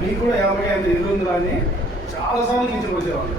మీకు కూడా యాభై ఐదు ఇల్లు ఉందిరా అని చాలాసార్లు వచ్చేవాళ్ళు.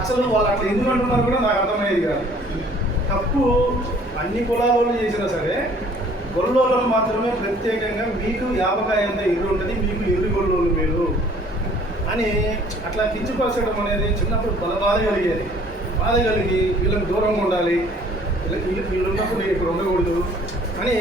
అసలు వాళ్ళు అట్లా ఎందుకు అంటున్నారు కూడా నాకు అర్థమయ్యేది కాదు. తప్పు అన్ని కులాల వాళ్ళు చేసినా సరే గొల్లోళ్ళు మాత్రమే ప్రత్యేకంగా మీకు యాభకాయ అంత ఇల్లు ఉంటుంది మీకు ఇల్లు గొల్లోళ్ళు మీరు అని అట్లా కించపరచడం అనేది చిన్నప్పుడు బల బాధ కలిగేది. బాధ కలిగి వీళ్ళకి దూరంగా ఉండాలి. వీళ్ళకి వీళ్ళు వీళ్ళు ఉన్నప్పుడు ఇక్కడ ఉండకూడదు. అని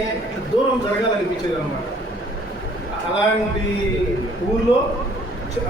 దూరం జరగాలనిపించేది అనమాట అలాంటి ఊర్లో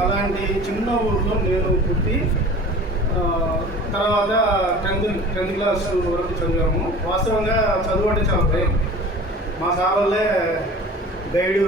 అలాంటి చిన్న ఊర్లో నేను పుట్టి తర్వాత టెన్త్ టెన్త్ క్లాస్ వరకు చదివాము. వాస్తవంగా చదువు అంటే చాలా భయం. మా సార్ వాళ్ళే గైడ్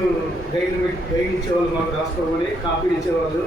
గైడ్ గైడ్ ఇచ్చేవాళ్ళు మాకు రాసుకోమని కాపీలు ఇచ్చేవాళ్ళు.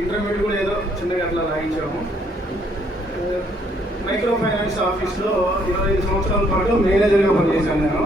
ఇంటర్మీడియట్ కూడా ఏదో చిన్నగా అట్లా రాయించాము. మైక్రో ఫైనాన్స్ ఆఫీస్లో ఇరవై ఐదు సంవత్సరాల పాటు మేనేజర్గా పనిచేశాను నేను.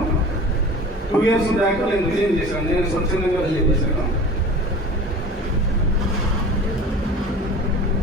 టూ ఇయర్స్ బ్యాక్ నేను రిజైన్ చేశాను. నేను స్వచ్ఛందంగా రిజైన్ చేశాను.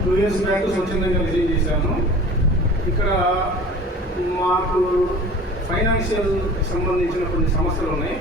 టూ ఇయర్స్ బ్యాక్ స్వచ్ఛందంగా రిజైన్ చేశాను. ఇక్కడ మాకు ఫైనాన్షియల్ సంబంధించిన కొన్ని సమస్యలు ఉన్నాయి.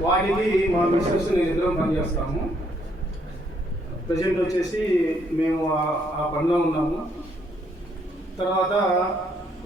వాటికి మా బిజినెస్ నేను ఇద్దరం పనిచేస్తాము. ప్రజెంట్ వచ్చేసి మేము ఆ- ఆ పనిలో ఉన్నాము. తర్వాత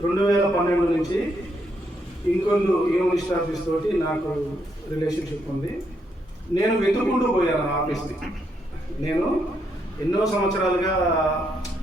రెండు వేల పన్నెండు నుంచి ఇంకొందు యూనిస్ట్ ఆఫీస్ తోటి నాకు రిలేషన్షిప్ ఉంది. నేను వెతుక్కుంటూ పోయాను ఆఫీస్ని నేను ఎన్నో సంవత్సరాలుగా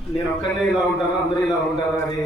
నేను ఒక్కనే ఇలా ఉంటానా అందరూ ఇలా ఉంటారా అని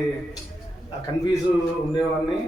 ఆ కన్ఫ్యూజ్ ఉండేవాడిని.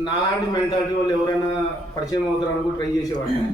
నాలాంటి మెంటాలిటీ వాళ్ళు ఎవరైనా పరిచయం అవుతారని కూడా ట్రై చేసేవాడిని.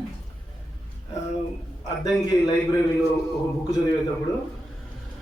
అద్దంకి లైబ్రరీలో ఒక బుక్ చదివేటప్పుడు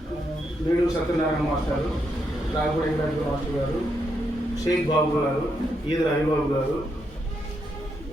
ఆ, మేడు సత్యనారాయణ మాస్టారు రాఘవేంద్ర మాస్టర్ గారు షేక్ బాబు గారు ఈద రవిబాబు గారు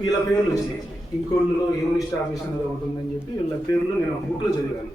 వీళ్ళ పేర్లు వచ్చినాయి ఇంకోళ్ళలో యూనిస్ట్ ఆఫీస్ అనేది ఉంటుందని చెప్పి వీళ్ళ పేర్లు నేను బుక్లో చదివాను.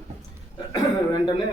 వెంటనే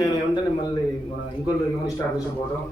నేను వెంటనే మళ్ళీ మన ఇంకోళ్ళు యూనిస్ట్ ఆఫీస్ పోవడం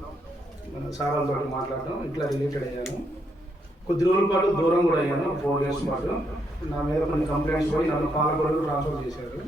మన వాళ్ళతో మాట్లాడడం ఇట్లా రిలేటెడ్ అయ్యాను. కొద్ది రోజుల పాటు దూరం కూడా అయ్యాను ఫోర్ డేస్ పాటు. నా మీద కొన్ని కంప్లైంట్స్ పోయి నన్ను పాలకొడలు ట్రాన్స్ఫర్ చేశారు.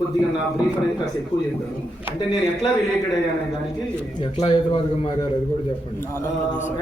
కొద్దిగా నా బ్రీఫ్ అనేది కాస్త ఎక్కువ చేద్దాను అంటే నేను ఎట్లా రిలేటెడ్ అయ్యాను దానికి? ఎట్లా హేతువాదిగా మారారు అది కూడా చెప్పండి.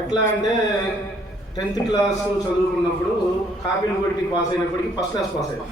ఎట్లా అంటే టెన్త్ క్లాస్ చదువుకున్నప్పుడు కాపీలు కొట్టి పాస్ అయినప్పటికీ ఫస్ట్ క్లాస్ పాస్ అయ్యాను.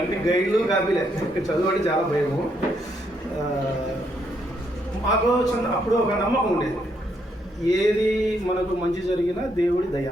అంటే గైడ్లు కాపీలే చదువు అంటే చాలా భయము. మాకు చిన్న అప్పుడు ఒక నమ్మకం ఉండేది. ఏది మనకు మంచి జరిగినా దేవుడి దయ.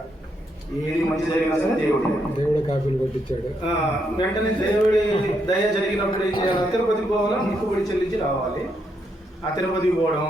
ఏది మంచి జరిగినా సరే దేవుడి. దేవుడే కాపీలు కొట్టించాడు. వెంటనే దేవుడి దయ జరిగినప్పుడు ఏం చేయాలి? తిరుపతికి పోవాలా? ముక్కుబడి చెల్లించి రావాలి. ఆ తిరుపతికి పోవడం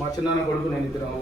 మా చిన్నాన్న కొడుకు నేను ఇద్దరం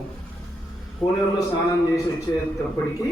కోనేరులో స్నానం చేసి వచ్చేటప్పటికి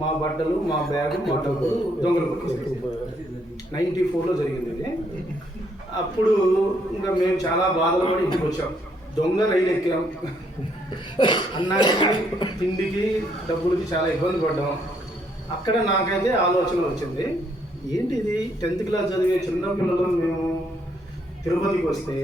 మా బట్టలు మా బ్యాగు మా డబ్బు దొంగలు. నైంటీ ఫోర్లో జరిగింది ఇది. అప్పుడు ఇంకా మేము చాలా బాధలు పడి ఇంటికి వచ్చాం. దొంగ రైలు ఎక్కాం. అన్నానికి తిండికి డబ్బులకి చాలా ఇబ్బంది పడ్డాం. అక్కడ నాకైతే ఆలోచన వచ్చింది ఏంటి ఇది? టెన్త్ క్లాస్ చదివే చిన్న పిల్లలు మేము తిరుపతికి వస్తే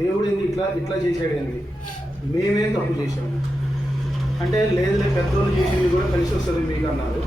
దేవుడు ఏంది ఇట్లా ఇట్లా చేసాడేంది మేమేం తప్పు చేసాము అంటే లేదు లేదు పెద్దోళ్ళు చేసింది కూడా కలిసి వస్తుంది మీకు అన్నారు.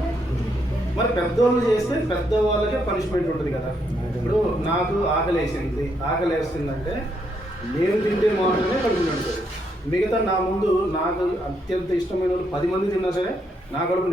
మరి పెద్దోళ్ళు చేస్తే పెద్దవాళ్ళకే పనిష్మెంట్ ఉంటుంది కదా. ఇప్పుడు నాకు ఆకలి వేసింది ఆకలి వేస్తుందంటే నేను తింటే మాత్రమే కడుపు నిండుతుంది. మిగతా నా ముందు నాకు అత్యంత ఇష్టమైన వాళ్ళు పది మంది తిన్నా సరే నా కడుపు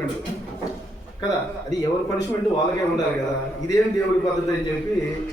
కదా? అది ఎవరి పనిష్మెంట్ వాళ్ళకే ఉండాలి కదా. ఇదేం దేవుడి పద్ధతి అని చెప్పి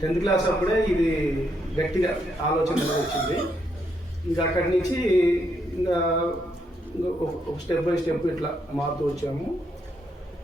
టెన్త్ క్లాస్ అప్పుడే ఇది గట్టిగా ఆలోచన వచ్చింది. ఇంకా అక్కడి నుంచి ఇంకా ఒక స్టెప్ బై స్టెప్ ఇట్లా మారుతూ వచ్చాము.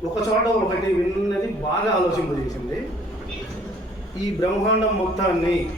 ఒక చోట ఒకటి విన్నది బాగా ఆలోచింపజేసింది. ఈ బ్రహ్మాండం మొత్తాన్ని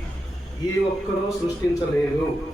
ఏ ఒక్కరూ సృష్టించలేదు.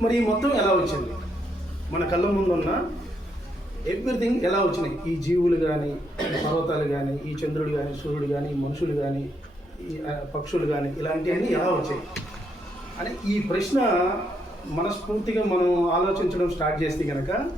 మరి ఈ మొత్తం ఎలా వచ్చింది? మన కళ్ళ ముందున్న ఎవ్రీథింగ్ ఎలా వచ్చినాయి? ఈ జీవులు కానీ పర్వతాలు కానీ ఈ చంద్రుడు కానీ సూర్యుడు కానీ మనుషులు కానీ ఈ పక్షులు కానీ ఇలాంటివన్నీ ఎలా వచ్చాయి? అని ఈ ప్రశ్న మనస్ఫూర్తిగా మనం ఆలోచించడం స్టార్ట్ చేస్తే కనుక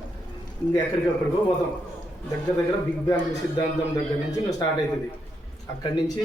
ఇంకా ఎక్కడికెక్కడికో పోతాం. దగ్గర దగ్గర బిగ్ బ్యాంగ్ సిద్ధాంతం దగ్గర నుంచి ఇంకా స్టార్ట్ అవుతుంది. అక్కడి నుంచి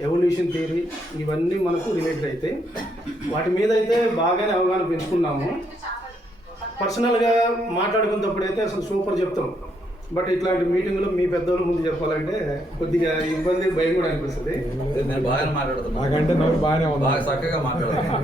ఎవల్యూషన్ థియరీ ఇవన్నీ మనకు రిలేటెడ్ అయితే వాటి మీద అయితే బాగానే అవగాహన పెంచుకున్నాము. పర్సనల్గా మాట్లాడుకున్నప్పుడు అయితే అసలు సూపర్ చెప్తాం. బట్ ఇట్లాంటి మీటింగ్లో మీ పెద్దోళ్ళ ముందు చెప్పాలంటే కొద్దిగా ఇబ్బంది భయం కూడా అనిపిస్తుంది. నేను బాగా మాట్లాడుతున్నా. నాకంటే నవ్వు బాగానే బాగా చక్కగా మాట్లాడుతున్నా.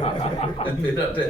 మీరు అంటే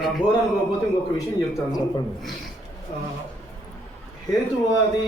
ఆ, బోర్ అనుకోకపోతే ఇంకొక విషయం చెప్తాను. చెప్పండి. ఆ, హేతువాది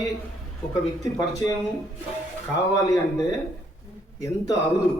ఒక వ్యక్తి పరిచయం కావాలి అంటే ఎంత అరుదు?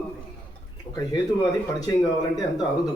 ఒక హేతువాది పరిచయం కావాలంటే ఎంత అరుదు?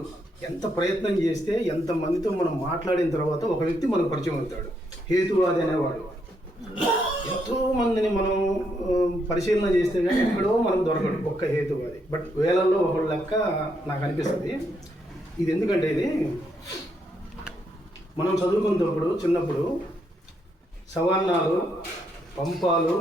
ఎంత ప్రయత్నం చేస్తే ఎంతమందితో మనం మాట్లాడిన తర్వాత ఒక వ్యక్తి మనకు పరిచయం అవుతాడు. హేతువాది అనేవాడు. ఎంతో మందిని మనం పరిశీలన చేస్తే కానీ ఎక్కడో మనం దొరకడు ఒక్క హేతువాది. బట్ వేలల్లో ఒక లెక్క నాకు అనిపిస్తుంది. ఇది ఎందుకంటే ఇది మనం చదువుకున్నప్పుడు చిన్నప్పుడు సవర్ణాలు పంపాలు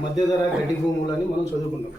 మధ్యధర గడ్డి భూములు అని మనం చదువుకున్నాం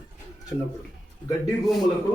చిన్నప్పుడు. గడ్డి భూములకు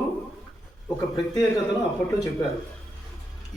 ఒక ప్రత్యేకతను అప్పట్లో చెప్పారు.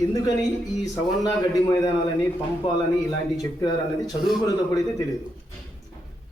ఎందుకని ఈ సవర్ణ గడ్డి మైదానాలని పంపాలని ఇలాంటివి చెప్పారు అనేది చదువుకునేటప్పుడు అయితే తెలియదు.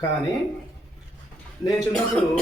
కానీ నేను చిన్నప్పుడు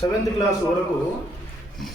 సెవెంత్ క్లాస్ వరకు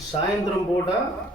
సాయంత్రం పూట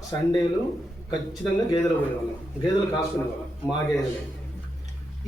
సండేలు ఖచ్చితంగా గేదెలు పోయేవాళ్ళం. గేదెలు కాసుకునేవాళ్ళం. మా గేదెలు.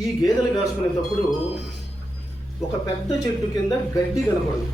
ఈ గేదెలు కాసుకునేటప్పుడు ఒక పెద్ద చెట్టు కింద గడ్డి కనపడదు.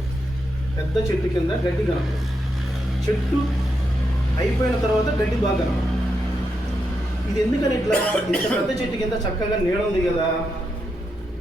పెద్ద చెట్టు కింద గడ్డి కనపడదు. చెట్టు అయిపోయిన తర్వాత గడ్డి బాగా కనపడదు. ఇది ఎందుకని ఇట్లా? ఇంత పెద్ద చెట్టు కింద చక్కగా నీడ ఉంది కదా.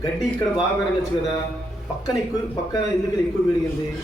గడ్డి ఇక్కడ బాగా పెరగచ్చు కదా. పక్కన ఎక్కువ పక్కన ఎందుకు ఎక్కువ పెరిగింది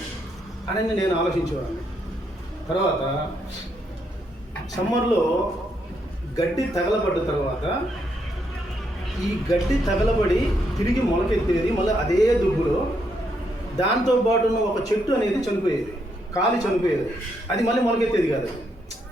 అని నేను ఆలోచించేవాడిని. తర్వాత సమ్మర్లో గడ్డి తగలబడ్డ తర్వాత ఈ గడ్డి తగలబడి తిరిగి మొలకెత్తేది మళ్ళీ అదే దుబ్బులో. దాంతో పాటు ఉన్న ఒక చెట్టు అనేది చనిపోయేది. కాలి చనిపోయేది. అది మళ్ళీ మొలకెత్తేది కాదు.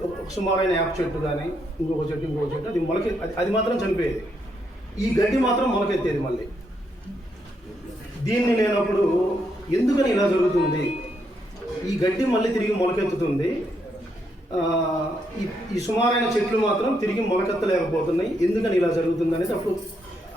ఒక- సుమారైన యాప చెట్టు కానీ ఇంకొక చెట్టు ఇంకొక చెట్టు అది మొలకె అది అది మాత్రం చనిపోయేది. ఈ గడ్డి మాత్రం మొలకెత్తేది మళ్ళీ. దీన్ని లేనప్పుడు ఎందుకని ఇలా జరుగుతుంది? ఈ గడ్డి మళ్ళీ తిరిగి మొలకెత్తుతుంది. ఆ, ఈ సుమారైన చెట్లు మాత్రం తిరిగి మొలకెత్తలేకపోతున్నాయి ఎందుకని ఇలా జరుగుతుంది అనేది అప్పుడు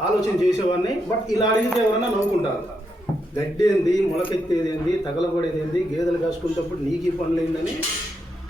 ఆలోచన చేసేవాడిని. బట్ ఇలా అడిగితే ఎవరన్నా నవ్వుకుంటారు. గడ్డేంది మొలకెత్తేది ఏంది తగలబడేది ఏంది గేదెలు కాసుకునేటప్పుడు నీకు ఈ పనులు ఏందని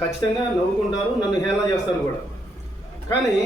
ఖచ్చితంగా నవ్వుకుంటారు నన్ను హేళన చేస్తారు కూడా. కానీ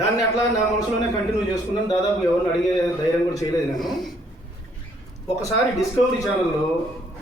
దాన్ని అట్లా నా మనసులోనే కంటిన్యూ చేసుకున్నాను. దాదాపు ఎవరిని అడిగే ధైర్యం కూడా చేయలేదు నేను. ఒకసారి డిస్కవరీ ఛానల్లో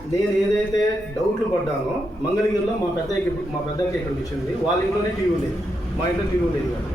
నేను ఏదైతే డౌట్లు పడ్డానో మంగళగిరిలో మా పెద్దకి మా పెద్దకి ఇక్కడికి వచ్చింది. వాళ్ళ ఇంట్లోనే టీవీ ఉండేది. మా ఇంట్లో టీవీ ఉండేది కాదు.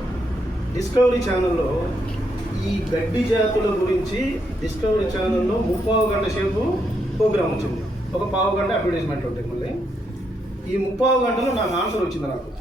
డిస్కవరీ ఛానల్లో ఈ గడ్డి జాతుల గురించి డిస్కవరీ ఛానల్లో ముప్పావు గంట సేపు ప్రోగ్రామ్ వచ్చింది. ఒక పావు గంట అడ్వర్టైజ్మెంట్ ఉంటాయి మళ్ళీ. ఈ ముప్పావు గంటలో నాకు ఆన్సర్ వచ్చింది నాకు.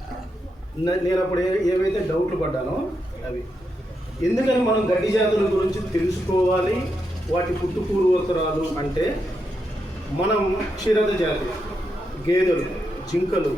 నేను అప్పుడు ఏ- ఏవైతే డౌట్లు పడ్డానో అవి. ఎందుకని మనం గడ్డి జాతుల గురించి తెలుసుకోవాలి? వాటి పుట్టుపూర్వోత్తరాలు అంటే మనం క్షీరద జాతి గేదెలు జింకలు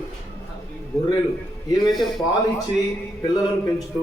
గొర్రెలు ఏవైతే పాలు ఇచ్చి పిల్లలను పెంచుతూ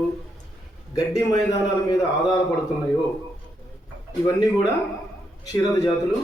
గడ్డి మైదానాల మీద ఆధారపడుతున్నాయో ఇవన్నీ కూడా క్షీరద జాతులు.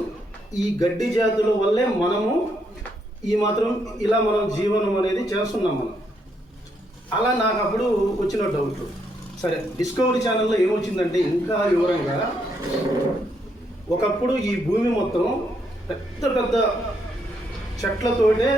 ఈ గడ్డి జాతుల వల్లే మనము ఈ మాత్రం ఇలా మనం జీవనం అనేది చేస్తున్నాం మనం. అలా నాకు అప్పుడు వచ్చిన డౌట్. సరే డిస్కవరీ ఛానల్లో ఏమొచ్చిందంటే ఇంకా వివరంగా ఒకప్పుడు ఈ భూమి మొత్తం పెద్ద పెద్ద చెట్లతోటే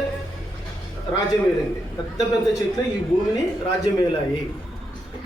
రాజ్యం ఏలింది పెద్ద పెద్ద చెట్లు ఈ భూమిని రాజ్యం ఏలాయి.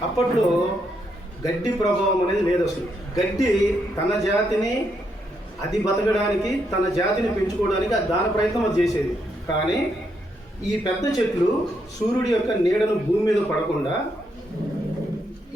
అప్పట్లో గడ్డి ప్రభావం అనేది లేదు అసలు. గడ్డి తన జాతిని అది బతకడానికి తన జాతిని పెంచుకోవడానికి అది దాని ప్రయత్నం అది చేసేది. కానీ ఈ పెద్ద చెట్లు సూర్యుడి యొక్క నీడను భూమి మీద పడకుండా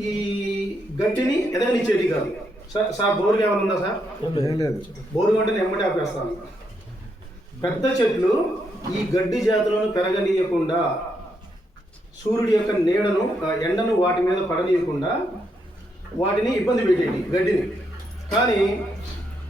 ఈ గడ్డిని ఎదగనిచ్చేది కాదు. సార్ సార్ బోర్గా ఏమైనా ఉందా సార్? లేదు. బోరు గంటని ఎమ్మటి ఆపేస్తాను. పెద్ద చెట్లు ఈ గడ్డి జాతులను పెరగనీయకుండా సూర్యుడి యొక్క నీడను ఎండను వాటి మీద పడనీయకుండా వాటిని ఇబ్బంది పెట్టేటి గడ్డిని. కానీ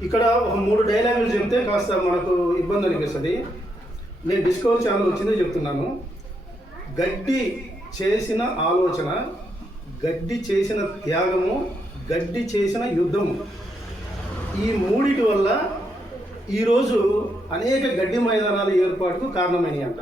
ఇక్కడ ఒక మూడు డైలాగులు చెప్తే కాస్త మనకు ఇబ్బంది అనిపిస్తుంది. నేను డిస్కవర్ ఛానల్ వచ్చిందే చెప్తున్నాను. గడ్డి చేసిన ఆలోచన గడ్డి చేసిన త్యాగము గడ్డి చేసిన యుద్ధం. ఈ మూడిటి వల్ల ఈరోజు అనేక గడ్డి మైదానాల ఏర్పాటుకు కారణమైనవి అంట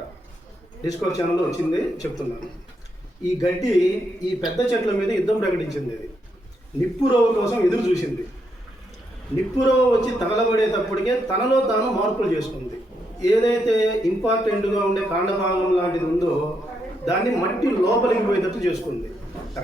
డిస్కవర్ ఛానల్లో వచ్చింది చెప్తున్నాను. ఈ గడ్డి ఈ పెద్ద చెట్ల మీద యుద్ధం ప్రకటించింది అది. నిప్పురవ్వ కోసం ఎదురు చూసింది. నిప్పురవ్వ వచ్చి తగలబడేటప్పటికే తనలో తాను మార్పులు చేసుకుంది. ఏదైతే ఇంపార్టెంట్గా ఉండే కాండభాగం లాంటిది ఉందో దాన్ని మట్టి లోపలికి పోయేటట్టు చేసుకుంది.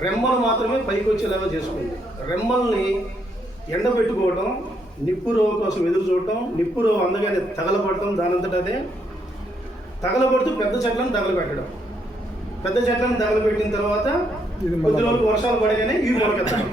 రెమ్మలు మాత్రమే పైకి వచ్చేలాగా చేసుకుంది రెమ్మల్ని ఎండబెట్టుకోవటం నిప్పు రోవ కోసం ఎదురు చూడటం నిప్పు రోవ అందగానే తగలబడటం దానంతట అదే. తగలబడుతూ పెద్ద చెట్లను తగలబెట్టడం. పెద్ద చెట్లను తగలబెట్టిన తర్వాత కొద్ది రోజులు వర్షాలు పడగానే ఇవి మొలకెత్తడం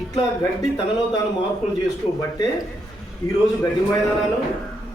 ఇట్లా గడ్డి తనలో తాను మార్పులు చేసుకోబట్టే ఈరోజు గడ్డి మైదానాలు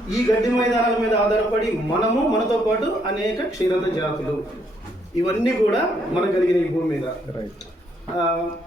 ఈ గడ్డి మైదానాల మీద ఆధారపడి మనము మనతో పాటు అనేక క్షీరద జాతులు. ఇవన్నీ కూడా మనకు కలిగిన ఈ భూమి మీద.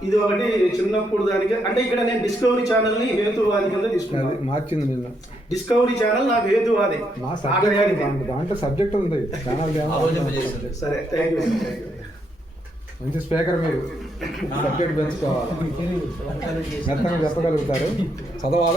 ఇది ఒకటి చిన్నప్పుడు దానికి అంటే ఇక్కడ నేను డిస్కవరీ ఛానల్ని హేతువాది కింద తీసుకున్నాను. మార్చింది నిన్న. డిస్కవరీ ఛానల్ నాకు హేతువాది. దాంట్లో- సబ్జెక్ట్ ఉంది. ఛానల్ సరే థ్యాంక్ యూ మంచి స్పీకర్ మీరు. సబ్జెక్ట్ పెంచుకోవాలి. మెత్తగా చెప్పగలుగుతారు. చదవాలి.